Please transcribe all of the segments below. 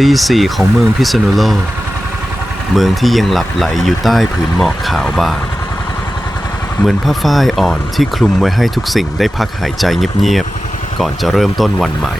ตีสี่ของเมืองพิษณุโลก เมืองที่ยังหลับไหลอยู่ใต้ผืนหมอกขาวบาง เหมือนผ้าฝ้ายอ่อนที่คลุมไว้ให้ทุกสิ่งได้พักหายใจเงียบๆ ก่อนจะเริ่มต้นวันใหม่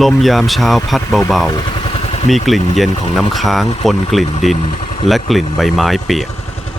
ลมยามเช้าพัดเบาๆ มีกลิ่นเย็นของน้ำค้างปนกลิ่นดิน และกลิ่นใบไม้เปียก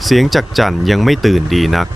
เสียงจักจั่นยังไม่ตื่นดีนัก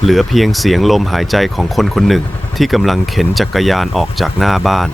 เหลือเพียงเสียงลมหายใจของคนคนหนึ่งที่กำลังเข็นจักรยานออกจากหน้าบ้าน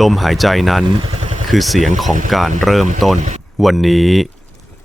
ลมหายใจนั้น คือเสียงของการเริ่มต้น วันนี้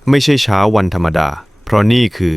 ไม่ใช่เช้าวันธรรมดา เพราะนี่คือ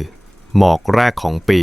หมอกแรกของปี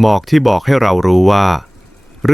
หมอกที่บอกให้เรารู้ว่า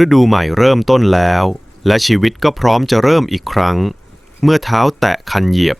ฤดูใหม่เริ่มต้นแล้ว และชีวิตก็พร้อมจะเริ่มอีกครั้ง เมื่อเท้าแตะคันเหยียบ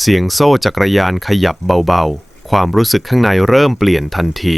เสียงโซ่จักรยานขยับเบาๆ ความรู้สึกข้างในเริ่มเปลี่ยนทันที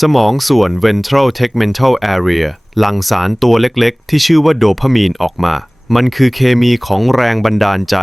สมองส่วน ventral tegmental area หลั่งสารตัวเล็กๆ ที่ชื่อว่าโดพามีนออกมา มันคือเคมีของแรงบันดาลใจ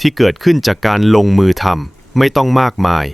ที่เกิดขึ้นจากการลงมือทำไม่ต้องมากมาย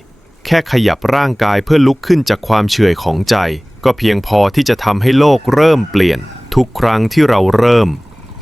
แค่ขยับร่างกายเพื่อลุกขึ้นจากความเฉื่อยของใจ ก็เพียงพอที่จะทำให้โลกเริ่มเปลี่ยน ทุกครั้งที่เราเริ่ม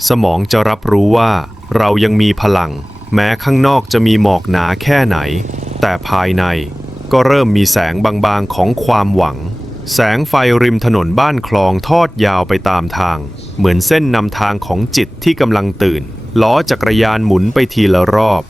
สมองจะรับรู้ว่า เรายังมีพลัง แม้ข้างนอกจะมีหมอกหนาแค่ไหน แต่ภายในก็เริ่มมีแสงบางๆของความหวัง แสงไฟริมถนนบ้านคลองทอดยาวไปตามทาง เหมือนเส้นนำทางของจิตที่กำลังตื่น ล้อจักรยานหมุนไปทีละรอบ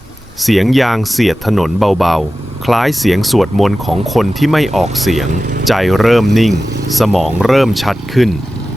เสียงยางเสียดถนนเบาๆ คล้ายเสียงสวดมนต์ของคนที่ไม่ออกเสียง ใจเริ่มนิ่ง สมองเริ่มชัดขึ้น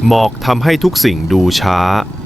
หมอกทำให้ทุกสิ่งดูช้า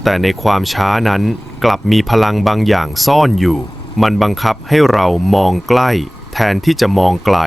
แต่ในความช้านั้นกลับมีพลังบางอย่างซ่อนอยู่ มันบังคับให้เรามองใกล้ แทนที่จะมองไกล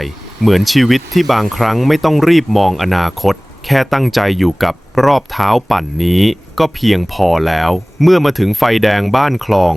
เหมือนชีวิตที่บางครั้งไม่ต้องรีบมองอนาคต แค่ตั้งใจอยู่กับรอบเท้าปั่นนี้ ก็เพียงพอแล้ว เมื่อมาถึงไฟแดงบ้านคลอง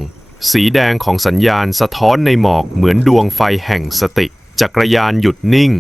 สีแดงของสัญญาณสะท้อนในหมอกเหมือนดวงไฟแห่งสติ จักรยานหยุดนิ่ง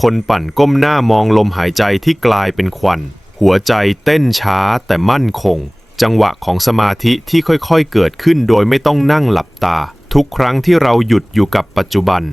คนปั่นก้มหน้ามองลมหายใจที่กลายเป็นควัน หัวใจเต้นช้าแต่มั่นคง จังหวะของสมาธิที่ค่อยๆเกิดขึ้นโดยไม่ต้องนั่งหลับตา ทุกครั้งที่เราหยุดอยู่กับปัจจุบัน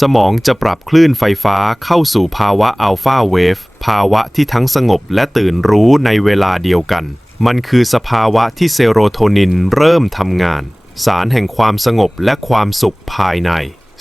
สมองจะปรับคลื่นไฟฟ้าเข้าสู่ภาวะอัลฟาเวฟภาวะที่ทั้งสงบและตื่นรู้ในเวลาเดียวกัน มันคือสภาวะที่เซโรโทนินเริ่มทำงาน สารแห่งความสงบและความสุขภายใน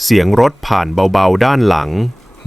เสียงรถผ่านเบาๆด้านหลัง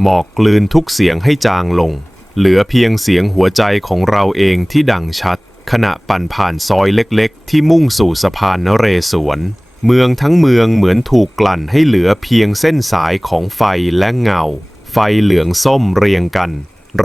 หมอกกลืนทุกเสียงให้จางลง เหลือเพียงเสียงหัวใจของเราเองที่ดังชัด ขณะปั่นผ่านซอยเล็กๆ ที่มุ่งสู่สะพานนเรศวร เมืองทั้งเมืองเหมือนถูกกลั่นให้เหลือเพียงเส้นสายของไฟและเงา ไฟเหลืองส้มเรียงกัน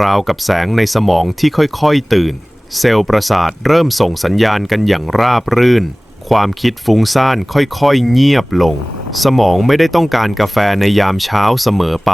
ราวกับแสงในสมองที่ค่อยๆตื่น เซลล์ประสาทเริ่มส่งสัญญาณกันอย่างราบรื่น ความคิดฟุ้งซ่านค่อยๆเงียบลง สมองไม่ได้ต้องการกาแฟในยามเช้าเสมอไป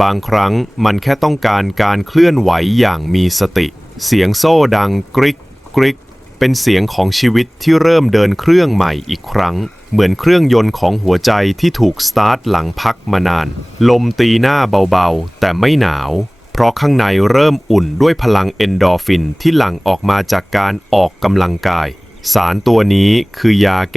บางครั้งมันแค่ต้องการการเคลื่อนไหวอย่างมีสติ เสียงโซ่ดังกริกกริกเป็นเสียงของชีวิตที่เริ่มเดินเครื่องใหม่อีกครั้ง เหมือนเครื่องยนต์ของหัวใจที่ถูกสตาร์ทหลังพักมานาน ลมตีหน้าเบาๆ แต่ไม่หนาว เพราะข้างในเริ่มอุ่นด้วยพลังเอนโดรฟินที่หลั่งออกมาจากการออกกำลังกาย สารตัวนี้คือยาแ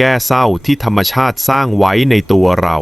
ก้เศร้าที่ธรรมชาติสร้างไว้ในตัวเรา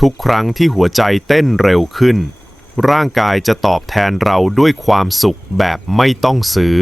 ทุกครั้งที่หัวใจเต้นเร็วขึ้น ร่างกายจะตอบแทนเราด้วยความสุขแบบไม่ต้องซื้อ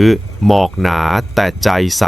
หมอกหนาแต่ใจใส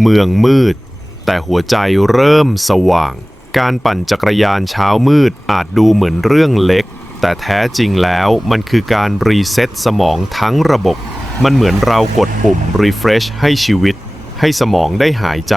เมืองมืด แต่หัวใจเริ่มสว่าง การปั่นจักรยานเช้ามืดอาจดูเหมือนเรื่องเล็ก แต่แท้จริงแล้วมันคือการรีเซ็ตสมองทั้งระบบ มันเหมือนเรากดปุ่ม refresh ให้ชีวิต ให้สมองได้หายใจ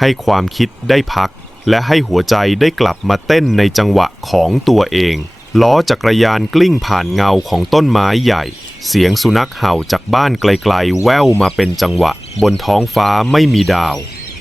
ให้ความคิดได้พัก และให้หัวใจได้กลับมาเต้นในจังหวะของตัวเองล้อจักรยานกลิ้งผ่านเงาของต้นไม้ใหญ่ เสียงสุนัขเห่าจากบ้านไกลๆ แว่วมาเป็นจังหวะ บนท้องฟ้าไม่มีดาว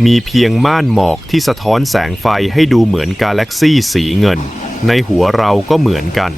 มีเพียงม่านหมอกที่สะท้อนแสงไฟให้ดูเหมือนกาแล็กซี่สีเงิน ในหัวเราก็เหมือนกัน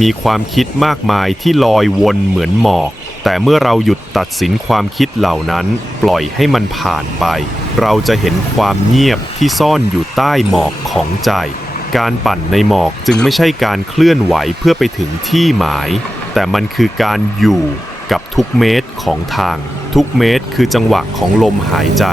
มีความคิดมากมายที่ลอยวนเหมือนหมอก แต่เมื่อเราหยุดตัดสินความคิดเหล่านั้น ปล่อยให้มันผ่านไป เราจะเห็นความเงียบที่ซ่อนอยู่ใต้หมอกของใจ การปั่นในหมอกจึงไม่ใช่การเคลื่อนไหวเพื่อไปถึงที่หมาย แต่มันคือการอยู่กับทุกเมตรของทาง ทุกเมตรคือจังหวะของลมหายใจ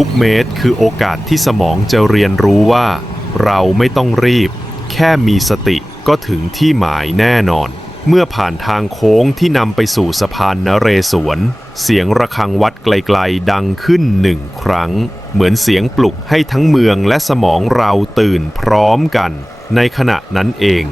ทุกเมตรคือโอกาสที่สมองจะเรียนรู้ว่า เราไม่ต้องรีบ แค่มีสติก็ถึงที่หมายแน่นอน เมื่อผ่านทางโค้งที่นำไปสู่สะพานนเรศวร เสียงระฆังวัดไกลๆดังขึ้นหนึ่งครั้ง เหมือนเสียงปลุกให้ทั้งเมืองและสมองเราตื่นพร้อมกัน ในขณะนั้นเอง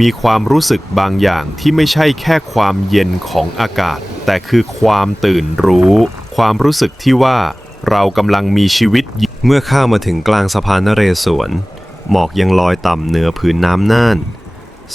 มีความรู้สึกบางอย่างที่ไม่ใช่แค่ความเย็นของอากาศ แต่คือความตื่นรู้ ความรู้สึกที่ว่า เรากำลังมีชีวิต เมื่อข้ามมาถึงกลางสะพานนเรศวร หมอกยังลอยต่ำเหนือผืนน้ำน่าน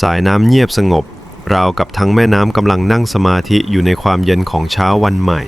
สายน้ำเงียบสงบ ราวกับทั้งแม่น้ำกำลังนั่งสมาธิอยู่ในความเย็นของเช้าวันใหม่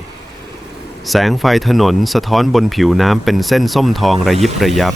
แสงไฟถนนสะท้อนบนผิวน้ำเป็นเส้นส้มทองระยิบระยับ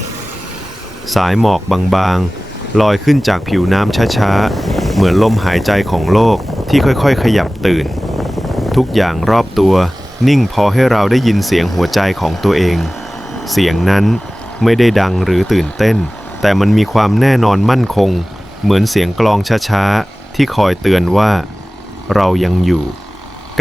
สายหมอกบางๆ ลอยขึ้นจากผิวน้ำช้าๆ เหมือนลมหายใจของโลกที่ค่อยๆ ขยับตื่น ทุกอย่างรอบตัว นิ่งพอให้เราได้ยินเสียงหัวใจของตัวเอง เสียงนั้นไม่ได้ดังหรือตื่นเต้น แต่มันมีความแน่นอนมั่นคง เหมือนเสียงกลองช้าๆ ที่คอยเตือนว่า เรายังอยู่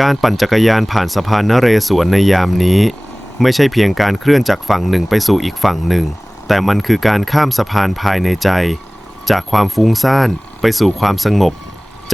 การปั่นจักรยานผ่านสะพานนเรศวรในยามนี้ ไม่ใช่เพียงการเคลื่อนจากฝั่งหนึ่งไปสู่อีกฝั่งหนึ่ง แต่มันคือการข้ามสะพานภายในใจ จากความฟุ้งซ่านไปสู่ความสงบ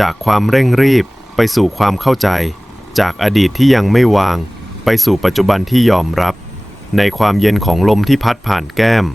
จากความเร่งรีบไปสู่ความเข้าใจ จากอดีตที่ยังไม่วาง ไปสู่ปัจจุบันที่ยอมรับ ในความเย็นของลมที่พัดผ่านแก้ม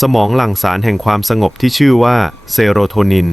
สมองหลั่งสารแห่งความสงบที่ชื่อว่าเซโรโทนิน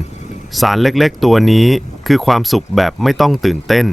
สารเล็กๆ ตัวนี้คือความสุขแบบไม่ต้องตื่นเต้น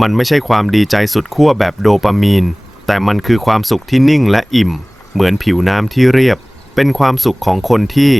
มันไม่ใช่ความดีใจสุดขั้วแบบโดปามีน แต่มันคือความสุขที่นิ่งและอิ่ม เหมือนผิวน้ำที่เรียบ เป็นความสุขของคนที่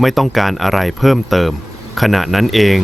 ไม่ต้องการอะไรเพิ่มเติม ขณะนั้นเอง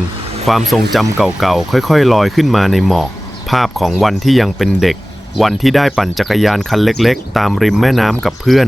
ความทรงจำเก่าๆ ค่อยๆ ลอยขึ้นมาในหมอก ภาพของวันที่ยังเป็นเด็ก วันที่ได้ปั่นจักรยานคันเล็กๆ ตามริมแม่น้ำกับเพื่อน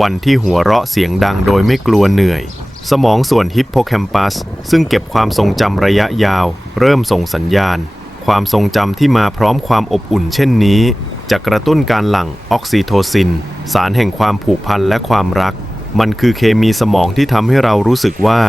วันที่หัวเราะเสียงดังโดยไม่กลัวเหนื่อย สมองส่วนฮิปโปแคมปัส ซึ่งเก็บความทรงจำระยะยาว เริ่มส่งสัญญาณ ความทรงจำที่มาพร้อมความอบอุ่นเช่นนี้ จะกระตุ้นการหลั่งออกซิโทซิน สารแห่งความผูกพันและความรัก มันคือเคมีสมองที่ทำให้เรารู้สึกว่า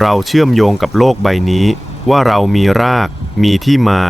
เราเชื่อมโยงกับโลกใบนี้ ว่าเรามีราก มีที่มา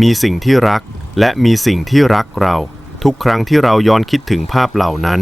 มีสิ่งที่รัก และมีสิ่งที่รักเรา ทุกครั้งที่เราย้อนคิดถึงภาพเหล่านั้น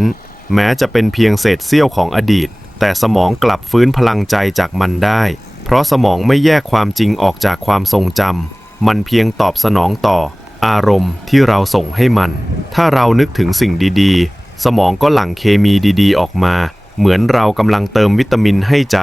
แม้จะเป็นเพียงเศษเสี้ยวของอดีต แต่สมองกลับฟื้นพลังใจจากมันได้ เพราะสมองไม่แยกความจริงออกจากความทรงจำมันเพียงตอบสนองต่อ อารมณ์ที่เราส่งให้มัน ถ้าเรานึกถึงสิ่งดีๆ สมองก็หลั่งเคมีดีๆ ออกมา เหมือนเรากำลังเติมวิตามินให้ใจ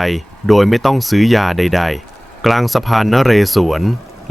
โดยไม่ต้องซื้อยาใด ๆ กลางสะพานนเรศวร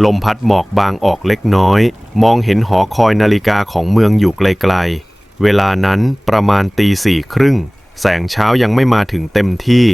ลมพัดหมอกบางออกเล็กน้อย มองเห็นหอคอยนาฬิกาของเมืองอยู่ไกลๆ เวลานั้นประมาณตีสี่ครึ่ง แสงเช้ายังไม่มาถึงเต็มที่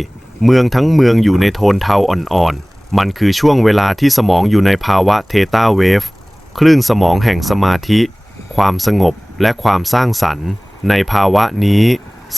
เมืองทั้งเมืองอยู่ในโทนเทาอ่อนๆ มันคือช่วงเวลาที่สมองอยู่ในภาวะเทตาเวฟ คลื่นสมองแห่งสมาธิ ความสงบและความสร้างสรรค์ ในภาวะนี้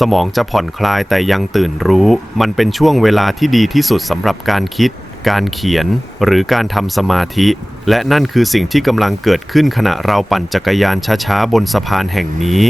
สมองจะผ่อนคลายแต่ยังตื่นรู้ มันเป็นช่วงเวลาที่ดีที่สุดสำหรับการคิด การเขียนหรือการทำสมาธิ และนั่นคือสิ่งที่กำลังเกิดขึ้นขณะเราปั่นจักรยานช้าๆบนสะพานแห่งนี้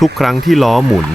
ทุกครั้งที่ล้อหมุน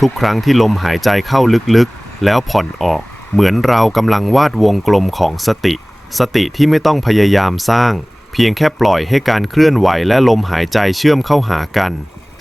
ทุกครั้งที่ลมหายใจเข้าลึกๆ แล้วผ่อนออก เหมือนเรากำลังวาดวงกลมของสติ สติที่ไม่ต้องพยายามสร้าง เพียงแค่ปล่อยให้การเคลื่อนไหวและลมหายใจเชื่อมเข้าหากัน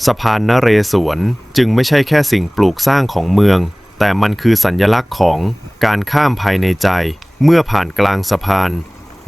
สะพานนเรศวรจึงไม่ใช่แค่สิ่งปลูกสร้างของเมือง แต่มันคือสัญญลักษณ์ของการข้ามภายในใจ เมื่อผ่านกลางสะพาน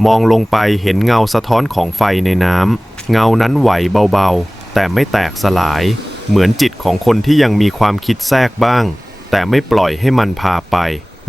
มองลงไปเห็นเงาสะท้อนของไฟในน้ำเงานั้นไหวเบาๆ แต่ไม่แตกสลาย เหมือนจิตของคนที่ยังมีความคิดแทรกบ้าง แต่ไม่ปล่อยให้มันพาไป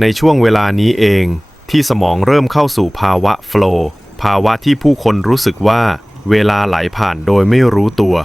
ในช่วงเวลานี้เอง ที่สมองเริ่มเข้าสู่ภาวะโฟล์ภาวะที่ผู้คนรู้สึกว่า เวลาไหลผ่านโดยไม่รู้ตัว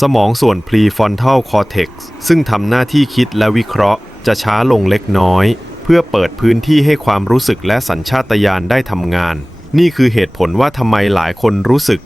สมองส่วน prefrontal cortex ซึ่งทำหน้าที่คิดและวิเคราะห์ จะช้าลงเล็กน้อย เพื่อเปิดพื้นที่ให้ความรู้สึกและสัญชาตญาณได้ทำงาน นี่คือเหตุผลว่าทำไมหลายคนรู้สึก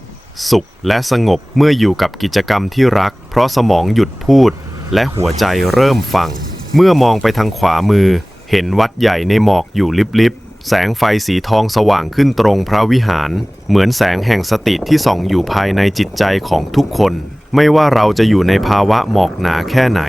สุขและสงบเมื่ออยู่กับกิจกรรมที่รัก เพราะสมองหยุดพูด และหัวใจเริ่มฟัง เมื่อมองไปทางขวามือ เห็นวัดใหญ่ในหมอกอยู่ลิบๆแสงไฟสีทองสว่างขึ้นตรงพระวิหาร เหมือนแสงแห่งสติที่ส่องอยู่ภายในจิตใจของทุกคน ไม่ว่าเราจะอยู่ในภาวะหมอกหนาแค่ไหน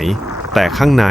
แต่ข้างใน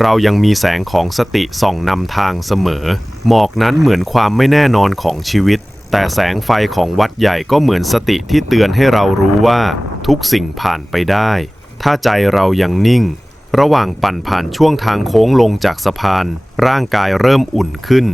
เรายังมีแสงของสติส่องนำทางเสมอ หมอกนั้นเหมือนความไม่แน่นอนของชีวิต แต่แสงไฟของวัดใหญ่ก็เหมือนสติที่เตือนให้เรารู้ว่า ทุกสิ่งผ่านไปได้ ถ้าใจเรายังนิ่ง ระหว่างปั่นผ่านช่วงทางโค้งลงจากสะพาน ร่างกายเริ่มอุ่นขึ้น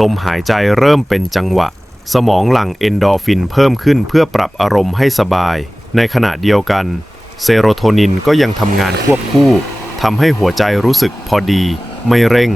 ลมหายใจเริ่มเป็นจังหวะ สมองหลั่งเอนโดฟินเพิ่มขึ้นเพื่อปรับอารมณ์ให้สบาย ในขณะเดียวกัน เซโรโทนินก็ยังทำงานควบคู่ ทำให้หัวใจรู้สึกพอดี ไม่เร่ง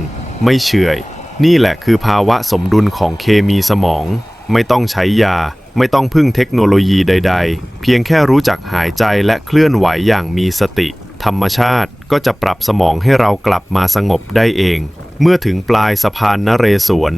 ไม่เฉื่อย นี่แหละคือภาวะสมดุลของเคมีสมอง ไม่ต้องใช้ยา ไม่ต้องพึ่งเทคโนโลยีใด ๆ เพียงแค่รู้จักหายใจและเคลื่อนไหวอย่างมีสติ ธรรมชาติก็จะปรับสมองให้เรากลับมาสงบได้เอง เมื่อถึงปลายสะพานนเรศวร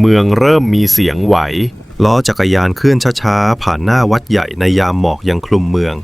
เมืองเริ่มมีเสียงไหวล้อจักรยานเคลื่อนช้าๆผ่านหน้าวัดใหญ่ในยามหมอกยังคลุมเมือง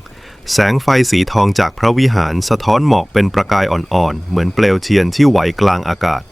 แสงไฟสีทองจากพระวิหารสะท้อนหมอกเป็นประกายอ่อนๆ เหมือนเปลวเทียนที่ไหวกลางอากาศ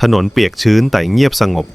ถนนเปียกชื้นแต่เงียบสงบ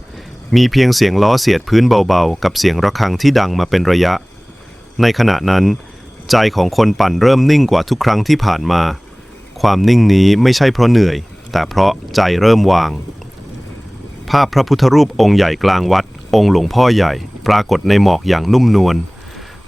มีเพียงเสียงล้อเสียดพื้นเบาๆ กับเสียงระฆังที่ดังมาเป็นระยะ ในขณะนั้น ใจของคนปั่นเริ่มนิ่งกว่าทุกครั้งที่ผ่านมา ความนิ่งนี้ไม่ใช่เพราะเหนื่อย แต่เพราะใจเริ่มวาง ภาพพระพุทธรูปองค์ใหญ่กลางวัด องค์หลวงพ่อใหญ่ ปรากฏในหมอกอย่างนุ่มนวล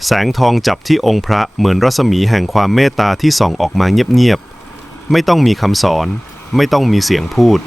แสงทองจับที่องค์พระเหมือนรัศมีแห่งความเมตตาที่ส่องออกมาเงียบๆ ไม่ต้องมีคำสอน ไม่ต้องมีเสียงพูด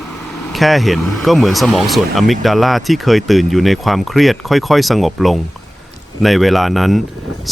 แค่เห็นก็เหมือนสมองส่วนอะมิกดาลาที่เคยตื่นอยู่ในความเครียดค่อยๆ สงบลง ในเวลานั้น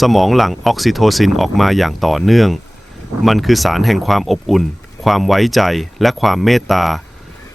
สมองหลั่งออกซิโทซินออกมาอย่างต่อเนื่อง มันคือสารแห่งความอบอุ่น ความไว้ใจและความเมตตา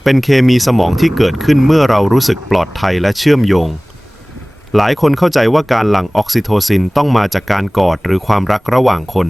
เป็นเคมีสมองที่เกิดขึ้นเมื่อเรารู้สึกปลอดภัยและเชื่อมโยง หลายคนเข้าใจว่าการหลั่งออกซิโทซินต้องมาจากการกอดหรือความรักระหว่างคน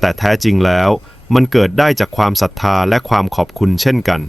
แต่แท้จริงแล้วมันเกิดได้จากความศรัทธาและความขอบคุณเช่นกัน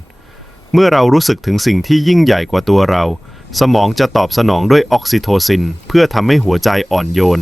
เมื่อเรารู้สึกถึงสิ่งที่ยิ่งใหญ่กว่าตัวเรา สมองจะตอบสนองด้วยออกซิโทซิน เพื่อทำให้หัวใจอ่อนโยน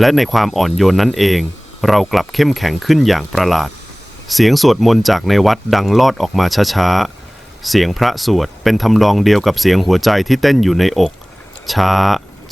และในความอ่อนโยนนั้นเอง เรากลับเข้มแข็งขึ้นอย่างประหลาด เสียงสวดมนต์จากในวัดดังลอดออกมาช้าๆเสียงพระสวดเป็นทำนองเดียวกับเสียงหัวใจที่เต้นอยู่ในอก ช้า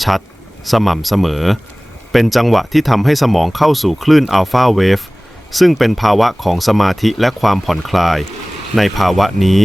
ชัด สม่ำเสมอ เป็นจังหวะที่ทำให้สมองเข้าสู่คลื่นอัลฟาเวฟซึ่งเป็นภาวะของสมาธิและความผ่อนคลาย ในภาวะนี้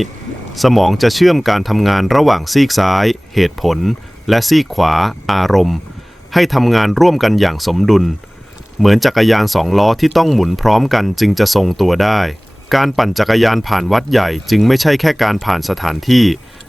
สมองจะเชื่อมการทำงานระหว่างซีกซ้าย เหตุผล และซีกขวา อารมณ์ ให้ทำงานร่วมกันอย่างสมดุล เหมือนจักรยานสองล้อที่ต้องหมุนพร้อมกันจึงจะทรงตัวได้ การปั่นจักรยานผ่านวัดใหญ่จึงไม่ใช่แค่การผ่านสถานที่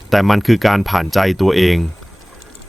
แต่มันคือการผ่านใจตัวเอง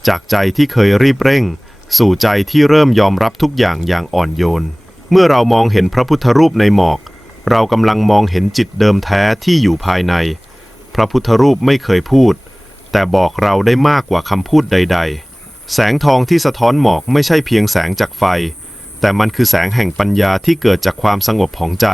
จากใจที่เคยรีบเร่ง สู่ใจที่เริ่มยอมรับทุกอย่างอย่างอ่อนโยน เมื่อเรามองเห็นพระพุทธรูปในหมอก เรากำลังมองเห็นจิตเดิมแท้ที่อยู่ภายใน พระพุทธรูปไม่เคยพูด แต่บอกเราได้มากกว่าคำพูดใด ๆ แสงทองที่สะท้อนหมอกไม่ใช่เพียงแสงจากไฟ แต่มันคือแสงแห่งปัญญาที่เกิดจากความสงบของใจ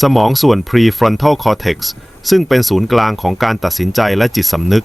สมองส่วน prefrontal cortex ซึ่งเป็นศูนย์กลางของการตัดสินใจและจิตสำนึก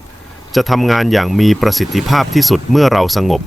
จะทำงานอย่างมีประสิทธิภาพที่สุดเมื่อเราสงบ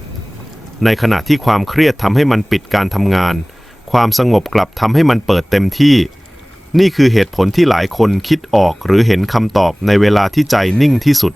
ในขณะที่ความเครียดทำให้มันปิดการทำงาน ความสงบกลับทำให้มันเปิดเต็มที่ นี่คือเหตุผลที่หลายคนคิดออกหรือเห็นคำตอบในเวลาที่ใจนิ่งที่สุด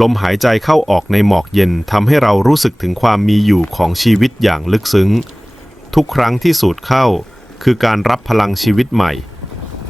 ลมหายใจเข้าออกในหมอกเย็นทำให้เรารู้สึกถึงความมีอยู่ของชีวิตอย่างลึกซึ้ง ทุกครั้งที่สูดเข้า คือการรับพลังชีวิตใหม่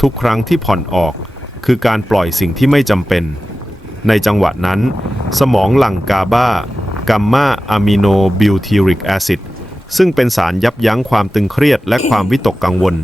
ทุกครั้งที่ผ่อนออก คือการปล่อยสิ่งที่ไม่จำเป็น ในจังหวะนั้น สมองหลั่งกาบากัมมาอะมิโนบิวทิริกแอซิดซึ่งเป็นสารยับยั้งความตึงเครียดและความวิตกกังวล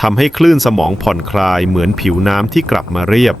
ทำให้คลื่นสมองผ่อนคลายเหมือนผิวน้ำที่กลับมาเรียบ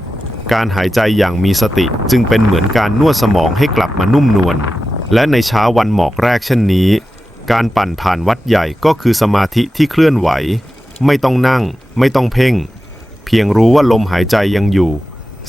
การหายใจอย่างมีสติจึงเป็นเหมือนการนวดสมองให้กลับมานุ่มนวลและในเช้าวันหมอกแรกเช่นนี้ การปั่นผ่านวัดใหญ่ก็คือสมาธิที่เคลื่อนไหว ไม่ต้องนั่ง ไม่ต้องเพ่ง เพียงรู้ว่าลมหายใจยังอยู่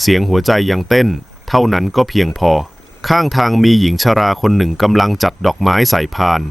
เสียงหัวใจยังเต้น เท่านั้นก็เพียงพอ ข้างทางมีหญิงชราคนหนึ่งกำลังจัดดอกไม้ใส่พาน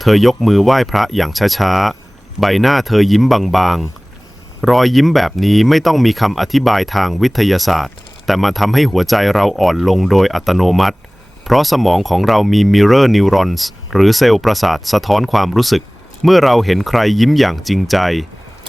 เธอยกมือไหว้พระอย่างช้าๆ ใบหน้าเธอยิ้มบางๆ รอยยิ้มแบบนี้ไม่ต้องมีคำอธิบายทางวิทยาศาสตร์ แต่มาทำให้หัวใจเราอ่อนลงโดยอัตโนมัติ เพราะสมองของเรามี mirror neurons หรือเซลล์ประสาทสะท้อนความรู้สึก เมื่อเราเห็นใครยิ้มอย่างจริงใจ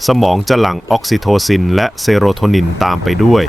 สมองจะหลั่งออกซิโทซินและเซโรโทนินตามไปด้วย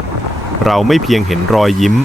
เราไม่เพียงเห็นรอยยิ้ม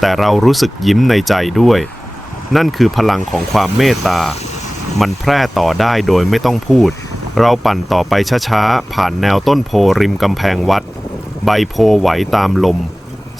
แต่เรารู้สึกยิ้มในใจด้วย นั่นคือพลังของความเมตตา มันแพร่ต่อได้โดยไม่ต้องพูด เราปั่นต่อไปช้าๆ ผ่านแนวต้นโพริมกำแพงวัด ใบโพไหวตามลม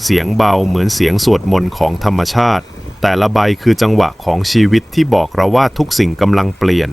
เสียงเบาเหมือนเสียงสวดมนต์ของธรรมชาติ แต่ละใบคือจังหวะของชีวิตที่บอกเราว่าทุกสิ่งกำลังเปลี่ยน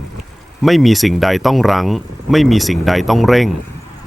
ไม่มีสิ่งใดต้องรั้ง ไม่มีสิ่งใดต้องเร่ง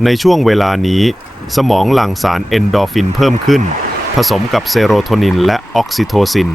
ในช่วงเวลานี้ สมองหลั่งสารเอนโดฟินเพิ่มขึ้น ผสมกับเซโรโทนินและออกซิโทซิน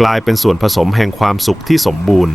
กลายเป็นส่วนผสมแห่งความสุขที่สมบูรณ์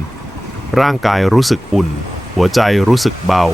ร่างกายรู้สึกอุ่น หัวใจรู้สึกเบา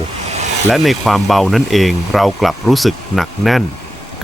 และในความเบานั่นเองเรากลับรู้สึกหนักแน่น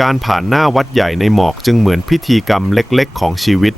การผ่านหน้าวัดใหญ่ในหมอกจึงเหมือนพิธีกรรมเล็กๆ ของชีวิต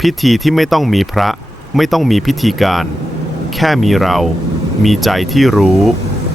พิธีที่ไม่ต้องมีพระ ไม่ต้องมีพิธีการ แค่มีเรา มีใจที่รู้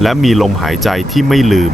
และมีลมหายใจที่ไม่ลืม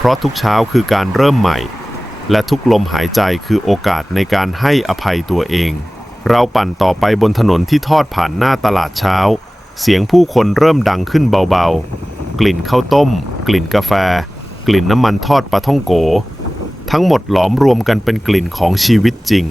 เพราะทุกเช้าคือการเริ่มใหม่ และทุกลมหายใจคือโอกาสในการให้อภัยตัวเอง เราปั่นต่อไปบนถนนที่ทอดผ่านหน้าตลาดเช้า เสียงผู้คนเริ่มดังขึ้นเบาๆ กลิ่นข้าวต้ม กลิ่นกาแฟ กลิ่นน้ำมันทอดปลาท่องโก ทั้งหมดหลอมรวมกันเป็นกลิ่นของชีวิตจริง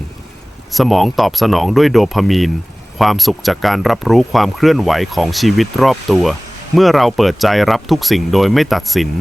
สมองตอบสนองด้วยโดพามีน ความสุขจากการรับรู้ความเคลื่อนไหวของชีวิตรอบตัว เมื่อเราเปิดใจรับทุกสิ่งโดยไม่ตัดสิน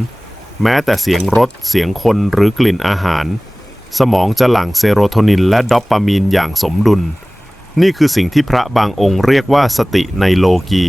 แม้แต่เสียงรถ เสียงคนหรือกลิ่นอาหาร สมองจะหลั่งเซโรโทนินและดอปปามีนอย่างสมดุล นี่คือสิ่งที่พระบางองค์เรียกว่าสติในโลกี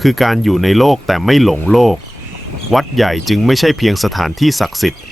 คือการอยู่ในโลกแต่ไม่หลงโลก วัดใหญ่จึงไม่ใช่เพียงสถานที่ศักดิ์สิทธิ์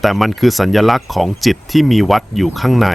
แต่มันคือสัญญลักษณ์ของจิตที่มีวัดอยู่ข้างใน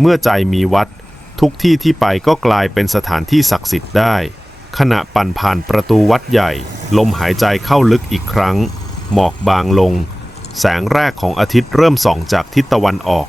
เมื่อใจมีวัด ทุกที่ที่ไปก็กลายเป็นสถานที่ศักดิ์สิทธิ์ได้ ขณะปั่นผ่านประตูวัดใหญ่ ลมหายใจเข้าลึกอีกครั้ง หมอกบางลง แสงแรกของอาทิตย์เริ่มส่องจากทิศตะวันออก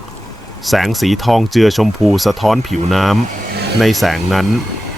แสงสีทองเจือชมพูสะท้อนผิวน้ำ ในแสงนั้น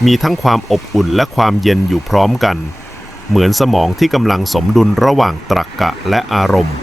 มีทั้งความอบอุ่นและความเย็นอยู่พร้อมกัน เหมือนสมองที่กำลังสมดุลระหว่างตรรกกะและอารมณ์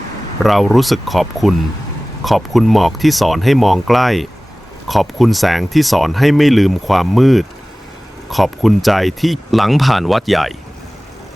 เรารู้สึกขอบคุณ ขอบคุณหมอกที่สอนให้มองใกล้ ขอบคุณแสงที่สอนให้ไม่ลืมความมืด ขอบคุณใจที่หลังผ่านวัดใหญ่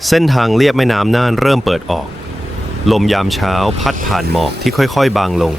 เส้นทางเลียบแม่น้ำน่านเริ่มเปิดออก ลมยามเช้าพัดผ่านหมอกที่ค่อยๆ บางลง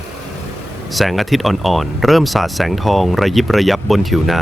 แสงอาทิตย์อ่อนๆ เริ่มสาดแสงทองระยิบระยับบนผิวน้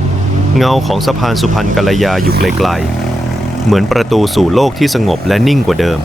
ำ เงาของสะพานสุพรรณกัลยาอยู่ไกลๆ เหมือนประตูสู่โลกที่สงบและนิ่งกว่าเดิม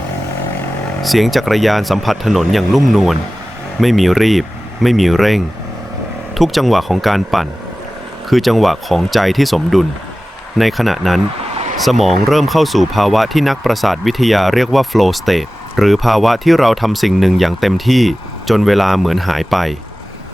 เสียงจักรยานสัมผัสถนนอย่างลุ่มนวล ไม่มีรีบ ไม่มีเร่ง ทุกจังหวะของการปั่น คือจังหวะของใจที่สมดุล ในขณะนั้น สมองเริ่มเข้าสู่ภาวะที่นักประสาทวิทยาเรียกว่า flow state หรือภาวะที่เราทำสิ่งหนึ่งอย่างเต็มที่จนเวลาเหมือนหายไป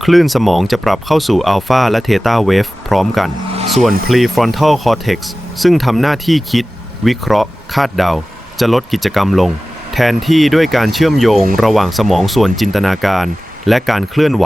คลื่นสมองจะปรับเข้าสู่อัลฟาและเทต้าเวฟพร้อมกัน ส่วน prefrontal cortex ซึ่งทำหน้าที่คิด วิเคราะห์ คาดเดา จะลดกิจกรรมลง แทนที่ด้วยการเชื่อมโยงระหว่างสมองส่วนจินตนาการ และการเคลื่อนไหว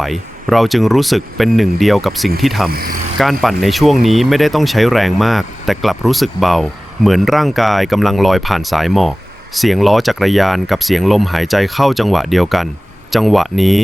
เราจึงรู้สึกเป็นหนึ่งเดียวกับสิ่งที่ทำการปั่นในช่วงนี้ไม่ได้ต้องใช้แรงมาก แต่กลับรู้สึกเบา เหมือนร่างกายกำลังลอยผ่านสายหมอก เสียงล้อจักรยานกับเสียงลมหายใจเข้าจังหวะเดียวกัน จังหวะนี้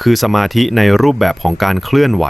คือสมาธิในรูปแบบของการเคลื่อนไหว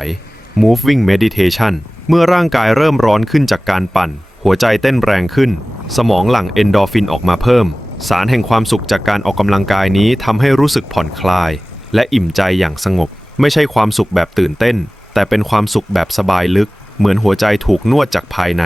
moving meditation เมื่อร่างกายเริ่มร้อนขึ้นจากการปั่น หัวใจเต้นแรงขึ้น สมองหลั่งเอนโดรฟินออกมาเพิ่ม สารแห่งความสุขจากการออกกำลังกายนี้ทำให้รู้สึกผ่อนคลาย และอิ่มใจอย่างสงบ ไม่ใช่ความสุขแบบตื่นเต้น แต่เป็นความสุขแบบสบายลึก เหมือนหัวใจถูกนวดจากภายใน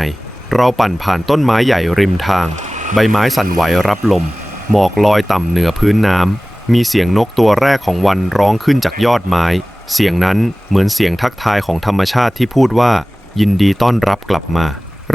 เราปั่นผ่านต้นไม้ใหญ่ริมทาง ใบไม้สั่นไหวรับลม หมอกลอยต่ำเหนือพื้นน้ำ มีเสียงนกตัวแรกของวันร้องขึ้นจากยอดไม้ เสียงนั้นเหมือนเสียงทักทายของธรรมชาติที่พูดว่า ยินดีต้อนรับกลับมา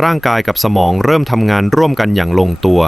ร่างกายกับสมองเริ่มทำงานร่วมกันอย่างลงตัว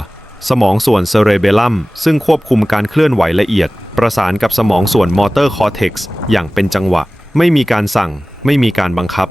สมองส่วนเซเรเบลัมซึ่งควบคุมการเคลื่อนไหวละเอียด ประสานกับสมองส่วนมอเตอร์คอร์เท็กซ์อย่างเป็นจังหวะ ไม่มีการสั่ง ไม่มีการบังคับ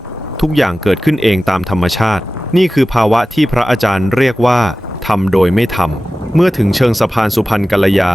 ทุกอย่างเกิดขึ้นเองตามธรรมชาติ นี่คือภาวะที่พระอาจารย์เรียกว่าทำโดยไม่ทำ เมื่อถึงเชิงสะพานสุพรรณกัลยา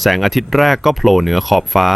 แสงอาทิตย์แรกก็โผล่เหนือขอบฟ้า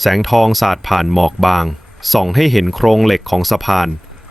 แสงทองสาดผ่านหมอกบาง ส่องให้เห็นโครงเหล็กของสะพาน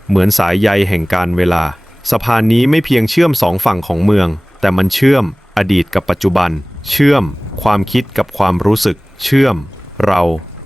เหมือนสายใยแห่งการเวลา สะพานนี้ไม่เพียงเชื่อมสองฝั่งของเมือง แต่มันเชื่อม อดีตกับปัจจุบัน เชื่อม ความคิดกับความรู้สึก เชื่อม เรา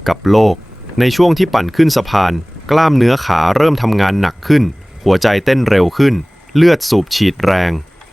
กับโลก ในช่วงที่ปั่นขึ้นสะพาน กล้ามเนื้อขาเริ่มทำงานหนักขึ้น หัวใจเต้นเร็วขึ้น เลือดสูบฉีดแรง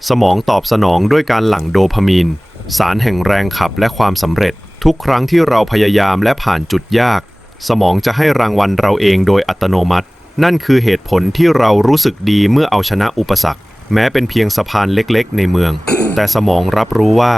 สมองตอบสนองด้วยการหลั่งโดพามีน สารแห่งแรงขับและความสำเร็จ ทุกครั้งที่เราพยายามและผ่านจุดยาก สมองจะให้รางวัลเราเองโดยอัตโนมัติ นั่นคือเหตุผลที่เรารู้สึกดีเมื่อเอาชนะอุปสรรค แม้เป็นเพียงสะพานเล็กๆ ในเมือง แต่สมองรับรู้ว่า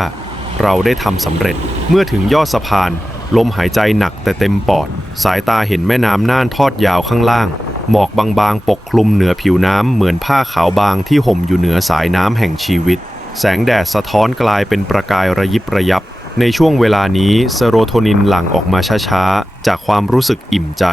เราได้ทำสำเร็จ เมื่อถึงยอดสะพาน ลมหายใจหนักแต่เต็มปอด สายตาเห็นแม่น้ำน่านทอดยาวข้างล่าง หมอกบางๆ ปกคลุมเหนือผิวน้ำเหมือนผ้าขาวบางที่ห่มอยู่เหนือสายน้ำแห่งชีวิต แสงแดดสะท้อนกลายเป็นประกายระยิบระยับ ในช่วงเวลานี้เซโรโทนินหลั่งออกมาช้าๆ จากความรู้สึกอิ่มใจ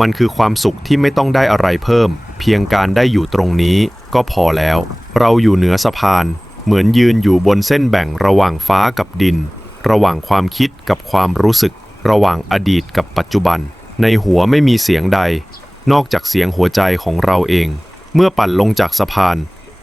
มันคือความสุขที่ไม่ต้องได้อะไรเพิ่ม เพียงการได้อยู่ตรงนี้ก็พอแล้ว เราอยู่เหนือสะพาน เหมือนยืนอยู่บนเส้นแบ่งระหว่างฟ้ากับดิน ระหว่างความคิดกับความรู้สึก ระหว่างอดีตกับปัจจุบัน ในหัวไม่มีเสียงใด นอกจากเสียงหัวใจของเราเอง เมื่อปั่นลงจากสะพาน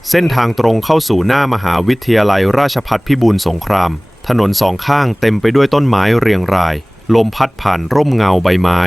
เส้นทางตรงเข้าสู่หน้ามหาวิทยาลัยราชภัฏพิบูลสงคราม ถนนสองข้างเต็มไปด้วยต้นไม้เรียงราย ลมพัดผ่านร่มเงาใบไม้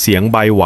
เสียงใบไหว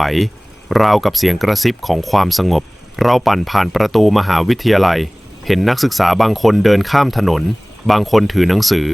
ราวกับเสียงกระซิบของความสงบ เราปั่นผ่านประตูมหาวิทยาลัย เห็นนักศึกษาบางคนเดินข้ามถนน บางคนถือหนังสือ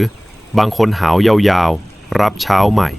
บางคนหาวยาวๆ รับเช้าใหม่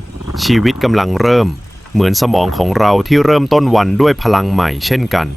ชีวิตกำลังเริ่ม เหมือนสมองของเราที่เริ่มต้นวันด้วยพลังใหม่เช่นกัน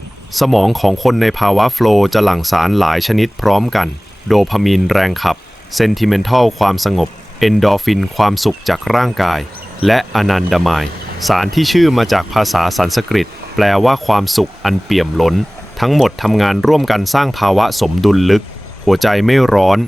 สมองของคนในภาวะโฟล์จะหลั่งสารหลายชนิดพร้อมกัน โดพามีนแรงขับ เซนติเมนทัลความสงบ เอนโดฟินความสุขจากร่างกาย และอนันดามายสารที่ชื่อมาจากภาษาสันสกฤต แปลว่าความสุขอันเปี่ยมล้น ทั้งหมดทำงานร่วมกันสร้างภาวะสมดุลลึก หัวใจไม่ร้อน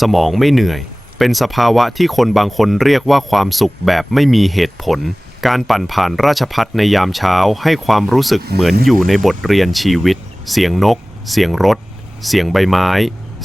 สมองไม่เหนื่อย เป็นสภาวะที่คนบางคนเรียกว่าความสุขแบบไม่มีเหตุผล การปั่นผ่านราชพัฒในยามเช้าให้ความรู้สึกเหมือนอยู่ในบทเรียนชีวิต เสียงนก เสียงรถ เสียงใบไม้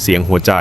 เสียงหัวใจ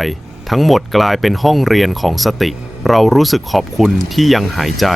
ทั้งหมดกลายเป็นห้องเรียนของสติ เรารู้สึกขอบคุณที่ยังหายใจ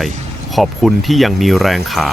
ขอบคุณที่ยังมีแรงขา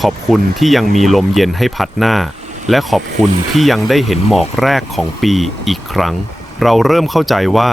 ขอบคุณที่ยังมีลมเย็นให้พัดหน้า และขอบคุณที่ยังได้เห็นหมอกแรกของปีอีกครั้ง เราเริ่มเข้าใจว่า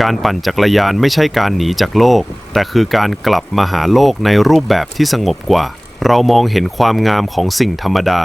การปั่นจักรยานไม่ใช่การหนีจากโลก แต่คือการกลับมาหาโลกในรูปแบบที่สงบกว่า เรามองเห็นความงามของสิ่งธรรมดา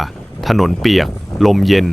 ถนนเปียก ลมเย็น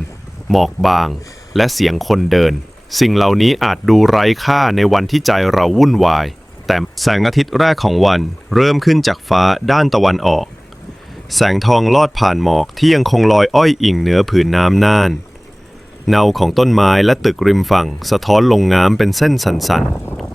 หมอกบาง และเสียงคนเดิน สิ่งเหล่านี้อาจดูไร้ค่าในวันที่ใจเราวุ่นวาย แต่แสงอาทิตย์แรกของวันเริ่มขึ้นจากฟ้าด้านตะวันออก แสงทองลอดผ่านหมอกที่ยังคงลอยอ้อยอิ่งเหนือผืนน้ำน่าน เนาของต้นไม้และตึกริมฝั่งสะท้อนลงน้ำเป็นเส้นสัน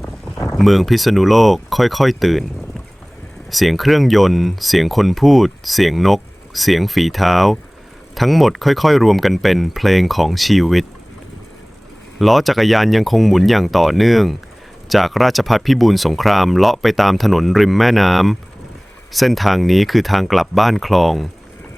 ๆ เมืองพิษณุโลกค่อยๆตื่น เสียงเครื่องยนต์ เสียงคนพูด เสียงนก เสียงฝีเท้า ทั้งหมดค่อยๆ รวมกันเป็นเพลงของชีวิต ล้อจักรยานยังคงหมุนอย่างต่อเนื่อง จากราชพัฒพิบูลสงครามเลาะไปตามถนนริมแม่น้ำเส้นทางนี้คือทางกลับบ้านคลอง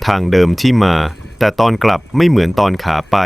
ทางเดิมที่มา แต่ตอนกลับไม่เหมือนตอนขาไป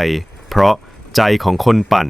เพราะใจของคนปั่น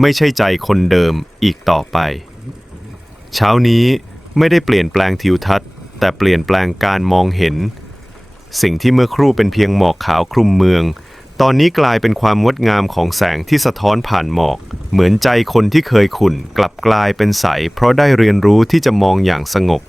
ไม่ใช่ใจคนเดิมอีกต่อไป เช้านี้ไม่ได้เปลี่ยนแปลงทิวทัศน์ แต่เปลี่ยนแปลงการมองเห็น สิ่งที่เมื่อครู่เป็นเพียงหมอกขาวคลุมเมือง ตอนนี้กลายเป็นความงดงามของแสงที่สะท้อนผ่านหมอก เหมือนใจคนที่เคยขุ่นกลับกลายเป็นใส เพราะได้เรียนรู้ที่จะมองอย่างสงบ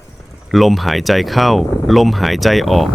ลมหายใจเข้า ลมหายใจออก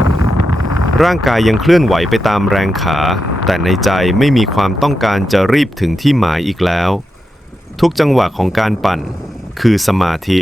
ร่างกายยังเคลื่อนไหวไปตามแรงขา แต่ในใจไม่มีความต้องการจะรีบถึงที่หมายอีกแล้ว ทุกจังหวะของการปั่นคือสมาธิ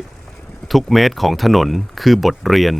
ทุกเมตรของถนนคือบทเรียน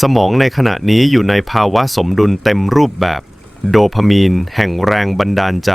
สมองในขณะนี้อยู่ในภาวะสมดุลเต็มรูปแบบ โดพามีน แห่งแรงบันดาลใจ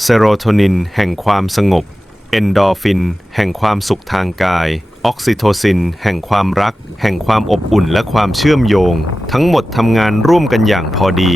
เซโรโทนิน แห่งความสงบ เอนโดฟิน แห่งความสุขทางกาย ออกซิโทซิน แห่งความรัก แห่งความอบอุ่นและความเชื่อมโยง ทั้งหมดทำงานร่วมกันอย่างพอดี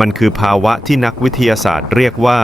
มันคือภาวะที่นักวิทยาศาสตร์เรียกว่า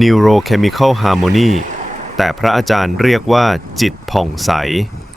neurochemical harmony แต่พระอาจารย์เรียกว่า จิตผ่องใส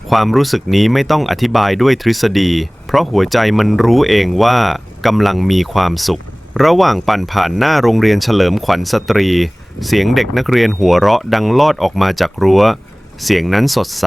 ความรู้สึกนี้ไม่ต้องอธิบายด้วยทฤษฎี เพราะหัวใจมันรู้เองว่ากำลังมีความสุข ระหว่างปั่นผ่านหน้าโรงเรียนเฉลิมขวัญสตรี เสียงเด็กนักเรียนหัวเราะดังลอดออกมาจากรั้ว เสียงนั้นสดใส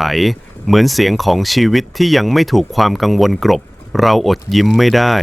เหมือนเสียงของชีวิตที่ยังไม่ถูกความกังวลกรบ เราอดยิ้มไม่ได้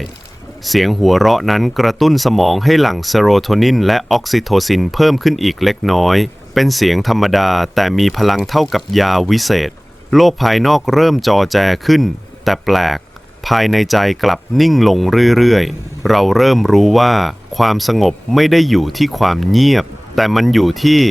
เสียงหัวเราะนั้นกระตุ้นสมองให้หลั่งเซโรโทนินและออกซิโทซินเพิ่มขึ้นอีกเล็กน้อย เป็นเสียงธรรมดาแต่มีพลังเท่ากับยาวิเศษ โลกภายนอกเริ่มจอแจขึ้น แต่แปลก ภายในใจกลับนิ่งลงเรื่อยๆ เราเริ่มรู้ว่า ความสงบไม่ได้อยู่ที่ความเงียบ แต่มันอยู่ที่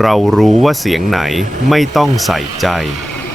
เรารู้ว่าเสียงไหนไม่ต้องใส่ใจ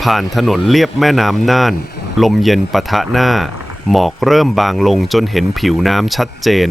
ผ่านถนนเลียบแม่น้ำน่าน ลมเย็นปะทะหน้า หมอกเริ่มบางลงจนเห็นผิวน้ำชัดเจน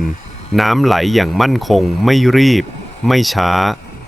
น้ำไหลอย่างมั่นคงไม่รีบ ไม่ช้า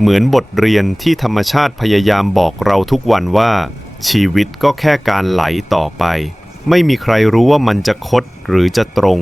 เหมือนบทเรียนที่ธรรมชาติพยายามบอกเราทุกวันว่า ชีวิตก็แค่การไหลต่อไป ไม่มีใครรู้ว่ามันจะคดหรือจะตรง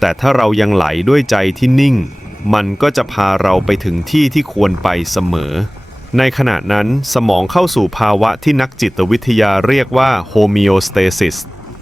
แต่ถ้าเรายังไหลด้วยใจที่นิ่ง มันก็จะพาเราไปถึงที่ที่ควรไปเสมอ ในขณะนั้นสมองเข้าสู่ภาวะที่นักจิตวิทยาเรียกว่าโฮมิโอสเตซิส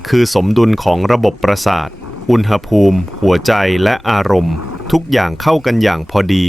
คือสมดุลของระบบประสาท อุณหภูมิ หัวใจและอารมณ์ ทุกอย่างเข้ากันอย่างพอดี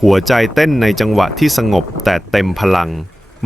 หัวใจเต้นในจังหวะที่สงบแต่เต็มพลัง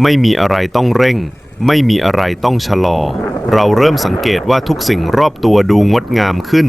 ไม่มีอะไรต้องเร่ง ไม่มีอะไรต้องชะลอ เราเริ่มสังเกตว่าทุกสิ่งรอบตัวดูงดงามขึ้น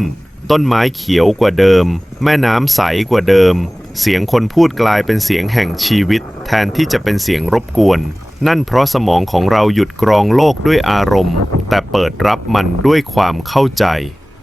ต้นไม้เขียวกว่าเดิม แม่น้ำใสกว่าเดิม เสียงคนพูดกลายเป็นเสียงแห่งชีวิต แทนที่จะเป็นเสียงรบกวน นั่นเพราะสมองของเราหยุดกรองโลกด้วยอารมณ์ แต่เปิดรับมันด้วยความเข้าใจ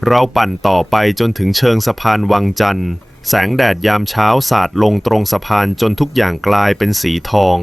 เราปั่นต่อไปจนถึงเชิงสะพานวังจันทร์ แสงแดดยามเช้าสาดลงตรงสะพานจนทุกอย่างกลายเป็นสีทอง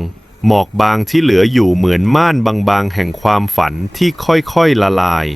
หมอกบางที่เหลืออยู่เหมือนม่านบางๆ แห่งความฝันที่ค่อยๆละลาย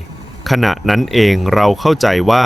ขณะนั้นเองเราเข้าใจว่า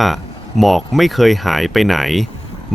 หมอกไม่เคยหายไปไหน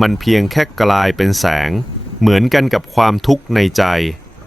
มันเพียงแค่กลายเป็นแสง เหมือนกันกับความทุกข์ในใจ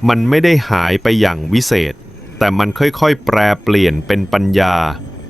มันไม่ได้หายไปอย่างวิเศษ แต่มันค่อยๆ แปรเปลี่ยนเป็นปัญญา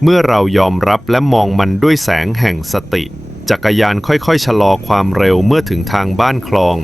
เมื่อเรายอมรับและมองมันด้วยแสงแห่งสติ จักรยานค่อยๆ ชะลอความเร็วเมื่อถึงทางบ้านคลอง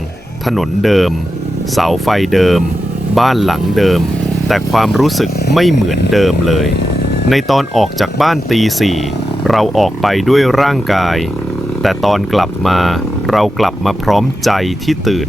ถนนเดิม เสาไฟเดิม บ้านหลังเดิม แต่ความรู้สึกไม่เหมือนเดิมเลย ในตอนออกจากบ้านตีสี่ เราออกไปด้วยร่างกาย แต่ตอนกลับมาเรากลับมาพร้อมใจที่ตื่น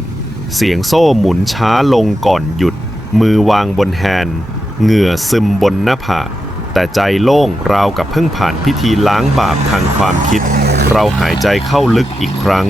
เสียงโซ่หมุนช้าลงก่อนหยุด มือวางบนแฮนด์เหงื่อซึมบนหน้าผากแต่ใจโล่งราวกับเพิ่งผ่านพิธีล้างบาปทางความคิด เราหายใจเข้าลึกอีกครั้ง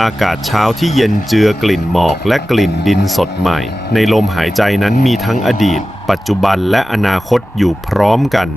อากาศเช้าที่เย็นเจือกลิ่นหมอกและกลิ่นดินสดใหม่ ในลมหายใจนั้นมีทั้งอดีต ปัจจุบันและอนาคตอยู่พร้อมกัน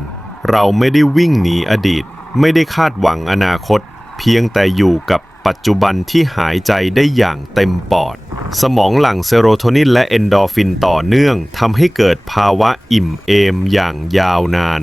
เราไม่ได้วิ่งหนีอดีต ไม่ได้คาดหวังอนาคต เพียงแต่อยู่กับปัจจุบันที่หายใจได้อย่างเต็มปอด สมองหลั่งเซโรโทนินและเอนโดฟินต่อเนื่องทำให้เกิดภาวะอิ่มเอมอย่างยาวนาน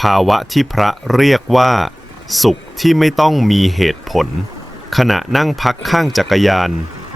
ภาวะที่พระเรียกว่า สุขที่ไม่ต้องมีเหตุผล ขณะนั่งพักข้างจักรยาน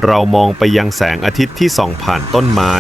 เรามองไปยังแสงอาทิตย์ที่ส่องผ่านต้นไม้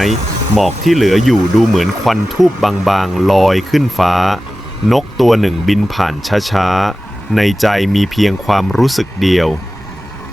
หมอกที่เหลืออยู่ดูเหมือนควันทูบบางๆลอยขึ้นฟ้า นกตัวหนึ่งบินผ่านช้าๆ ในใจมีเพียงความรู้สึกเดียว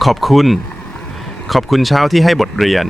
ขอบคุณ ขอบคุณเช้าที่ให้บทเรียน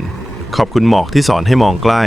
ขอบคุณหมอกที่สอนให้มองใกล้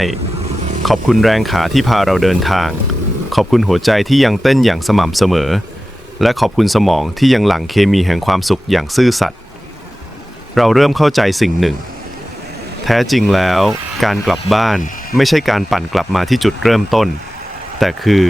ขอบคุณแรงขาที่พาเราเดินทาง ขอบคุณหัวใจที่ยังเต้นอย่างสม่ำเสมอ และขอบคุณสมองที่ยังหลั่งเคมีแห่งความสุขอย่างซื่อสัตย์เราเริ่มเข้าใจสิ่งหนึ่ง แท้จริงแล้ว การกลับบ้านไม่ใช่การปั่นกลับมาที่จุดเริ่มต้น แต่คือ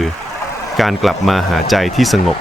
การกลับมาหาใจที่สงบ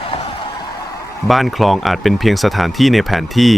บ้านคลองอาจเป็นเพียงสถานที่ในแผนที่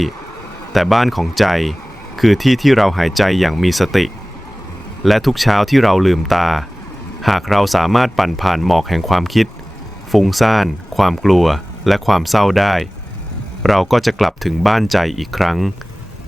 แต่บ้านของใจคือที่ที่เราหายใจอย่างมีสติ และทุกเช้าที่เราลืมตา หากเราสามารถปั่นผ่านหมอกแห่งความคิด ฟุ้งซ่าน ความกลัว และความเศร้าได้ เราก็จะกลับถึงบ้านใจอีกครั้ง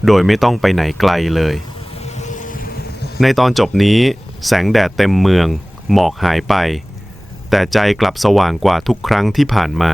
โดยไม่ต้องไปไหนไกลเลย ในตอนจบนี้ แสงแดดเต็มเมือง หมอกหายไป แต่ใจกลับสว่างกว่าทุกครั้งที่ผ่านมา